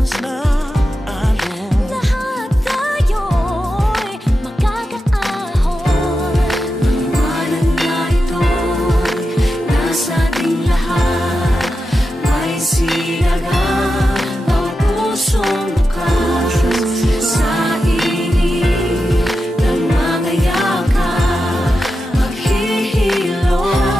comes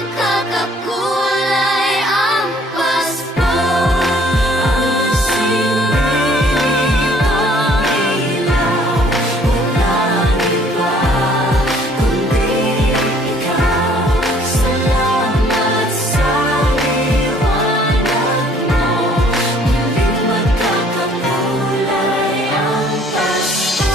come.